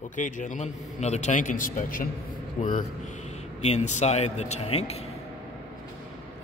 Okay, gentlemen, another tank inspection. We're inside the tank.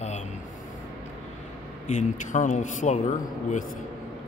Um, internal floater with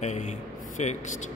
a fixed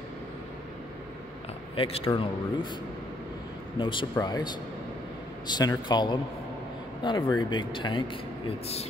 uh, external roof. No surprise. Center column. Not a very big tank. It's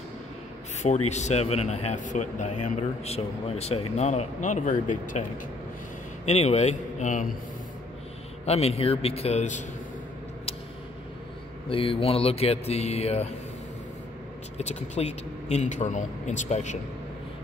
47 and a half foot diameter. So, like I say, not a not a very big tank. Anyway. Um, I'm in here because they want to look at the, uh, it's a complete internal inspection.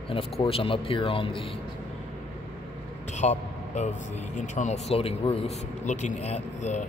And of course, I'm up here on the top of the internal floating roof looking at the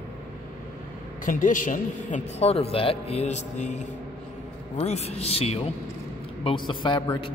condition, and part of that is the roof seal, both the fabric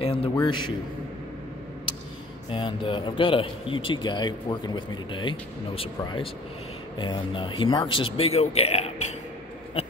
and the wear shoe. And uh, I've got a UT guy working with me today, no surprise. And uh, he marks this big old gap.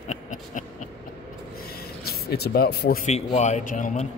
it's about four feet wide, gentlemen.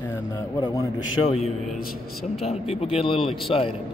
And uh, what I wanted to show you is sometimes people get a little excited.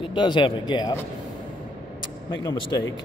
It does have a gap, make no mistake.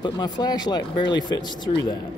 But my flashlight barely fits through that.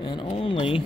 And only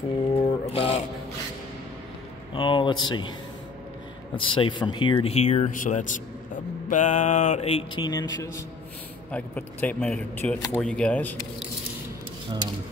for about oh, let's see. Let's say from here to here, so that's about 18 inches. I can put the tape measure to it for you guys. Um,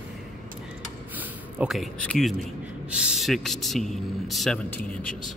okay, excuse me, 16, 17 inches.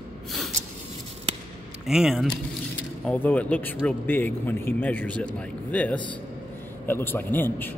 And although it looks real big when he measures it like this, that looks like an inch.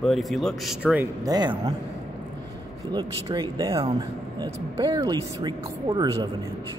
But if you look straight down, if you look straight down, that's barely three quarters of an inch.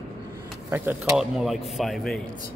In fact, I'd call it more like five eighths.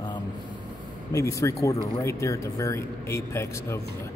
Um, maybe three quarter right there at the very apex of the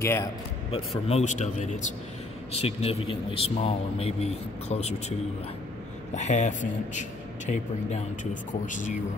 gap. But for most of it, it's significantly smaller, maybe closer to a half inch, tapering down to, of course, zero.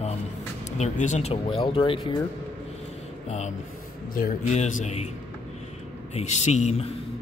Um, there isn't a weld right here. Um, there is a a seam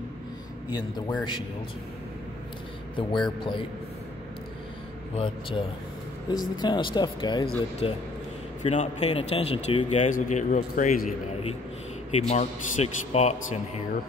in the wear shield, the wear plate. But uh, this is the kind of stuff, guys, that uh, if you're not paying attention to, guys will get real crazy about it. He, he marked six spots in here.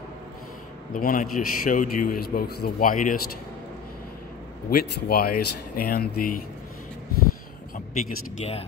The one I just showed you is both the widest width-wise and the uh, biggest gap.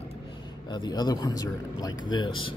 Uh, the other ones are like this.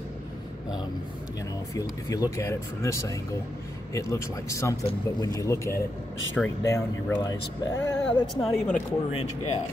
Um, you know, if you if you look at it from this angle, it looks like something, but when you look at it straight down, you realize, ah, that's not even a quarter inch gap.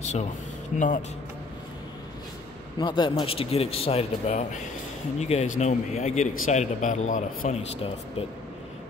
So, not, not that much to get excited about. And you guys know me, I get excited about a lot of funny stuff, but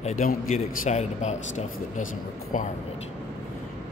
I don't get excited about stuff that doesn't require it.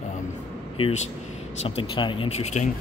Um, here's something kind of interesting,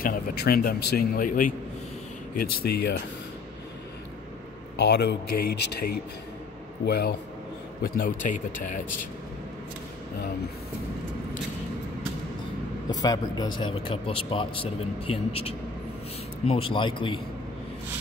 kind of a trend I'm seeing lately. It's the uh, auto gauge tape well with no tape attached. Um, the fabric does have a couple of spots that have been pinched, most likely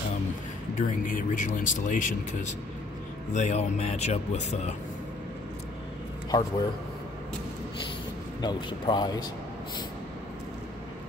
um, during the original installation because they all match up with uh, hardware. No surprise.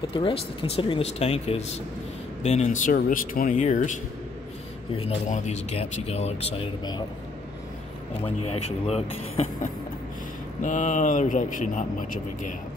But the rest, considering this tank has been in service 20 years, here's another one of these gaps you got all excited about. And when you actually look, no, there's actually not much of a gap.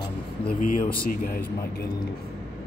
Um, the VOC guys might get a little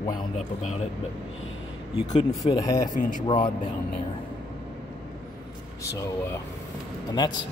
wound up about it, but you couldn't fit a half inch rod down there. So, uh, and that's,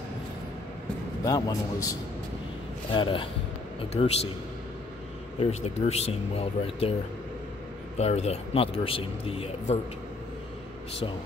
that one was at a, a girth seam. There's the girth seam weld right there. Or the, not the girth seam, the uh, vert. So,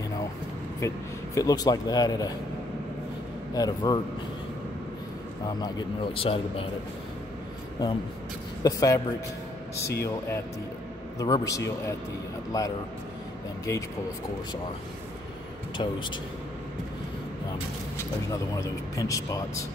you know, if it if it looks like that at a at a vert, I'm not getting real excited about it. Um, the fabric seal at the the rubber seal at the ladder and gauge pole, of course, are toast. Um, there's another one of those pinch spots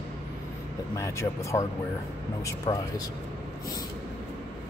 that match up with hardware. No surprise.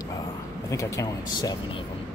Uh, I think I counted seven of them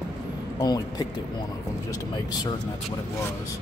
only picked at one of them just to make certain that's what it was.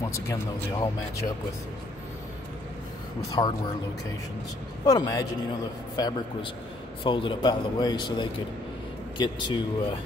Once again, though, they all match up with with hardware locations. I would imagine, you know, the fabric was folded up out of the way so they could get to uh,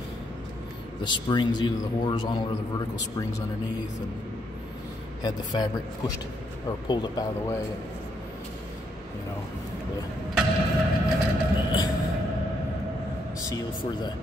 the springs, either the horizontal or the vertical springs underneath, and had the fabric pushed or pulled up out of the way. And, you know, the seal for the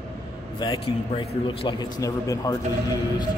vacuum breaker looks like it's never been hardly used.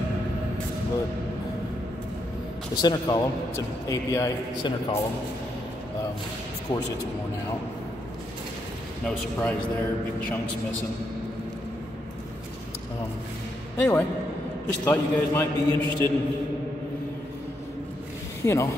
But the center column, it's an API center column. Um, of course, it's worn out. No surprise there, big chunks missing. Um, anyway, just thought you guys might be interested in, you know,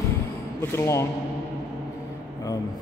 looking along. Um,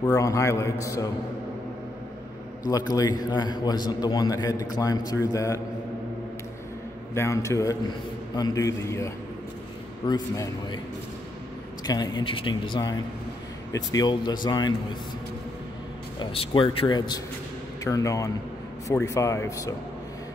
we're on high legs, so luckily I wasn't the one that had to climb through that down to it and undo the uh, roof manway. It's kind of interesting design. It's the old design with uh, square treads turned on 45, so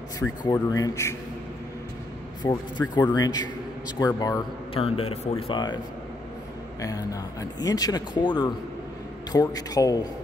three quarter inch, four three quarter inch square bar turned at a 45, and uh, an inch and a quarter torched hole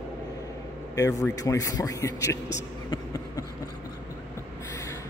every 24 inches.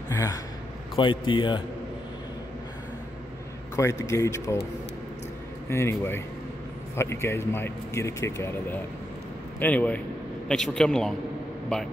yeah, quite the uh, quite the gauge pole. Anyway, thought you guys might get a kick out of that. Anyway, thanks for coming along. Bye.